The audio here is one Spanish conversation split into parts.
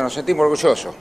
Nos sentimos orgullosos.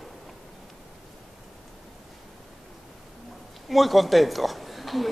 Muy contentos. Muy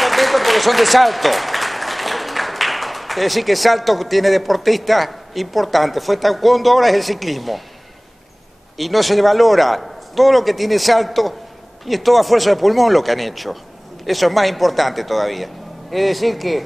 contentos porque son de Salto. Es decir, que Salto tiene deportistas importantes. Fue taekwondo, ahora es el ciclismo. Y no se le valora todo lo que tiene Salto y es todo a fuerza de pulmón lo que han hecho. Eso es más importante todavía. Es decir, que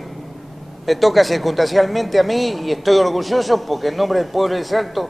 me toca circunstancialmente a mí y estoy orgulloso porque en nombre del pueblo de Salto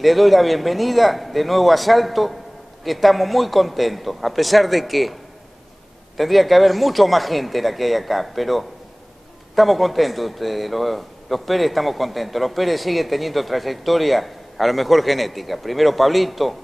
le doy la bienvenida de nuevo a Salto, que estamos muy contentos, a pesar de que tendría que haber mucho más gente la que hay acá, pero estamos contentos ustedes, los, Pérez estamos contentos. Los Pérez siguen teniendo trayectoria a lo mejor genética. Primero Pablito,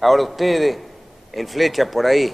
ahora ustedes, el Flecha por ahí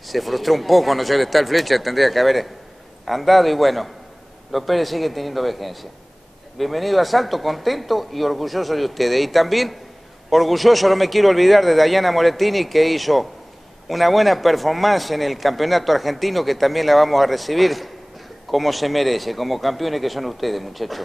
se frustró un poco, no sé dónde está el Flecha, tendría que haber andado y bueno, los Pérez siguen teniendo vigencia. Bienvenido a Salto, contento y orgulloso de ustedes. Y también orgulloso, no me quiero olvidar, de Dayana Moretini, que hizo una buena performance en el campeonato argentino, que también la vamos a recibir como se merece, como campeones que son ustedes, muchachos.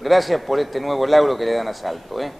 Gracias por este nuevo lauro que le dan a Salto. ¿eh?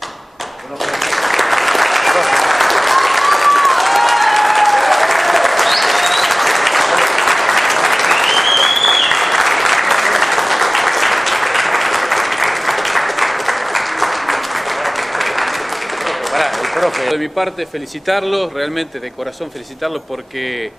De mi parte, felicitarlos, realmente de corazón felicitarlos porque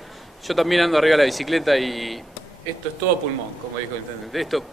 yo también ando arriba de la bicicleta y esto es todo pulmón, como dijo el intendente. Esto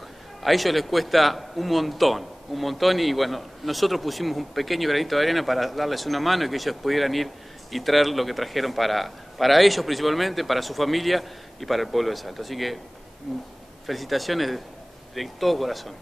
a ellos les cuesta un montón, un montón y bueno, nosotros pusimos un pequeño granito de arena para darles una mano y que ellos pudieran ir y traer lo que trajeron para, para ellos principalmente, para su familia y para el pueblo de Salto. Así que mm, felicitaciones de, de todo corazón.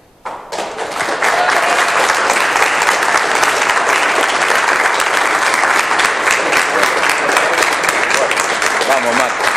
Vamos, Marco.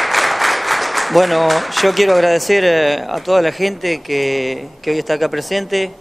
Bueno, yo quiero agradecer eh, a toda la gente que, que hoy está acá presente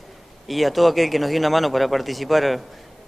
y a todo aquel que nos dio una mano para participar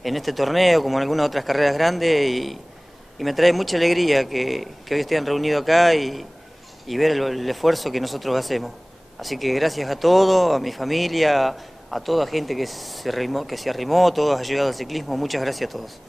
en este torneo, como en algunas otras carreras grandes, y, me trae mucha alegría que, que hoy estén reunidos acá y, y ver el, esfuerzo que nosotros hacemos. Así que gracias a todos, a mi familia, a toda gente que se arrimó, que se arrimó todos llegado al ciclismo, muchas gracias a todos.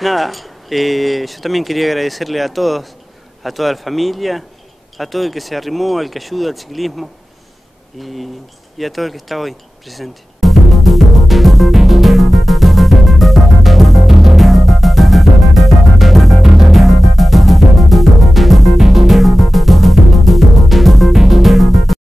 Nada, eh, yo también quería agradecerle a todos, a toda la familia, a todo el que se arrimó, al que ayuda al ciclismo y, y a todo el que está hoy presente.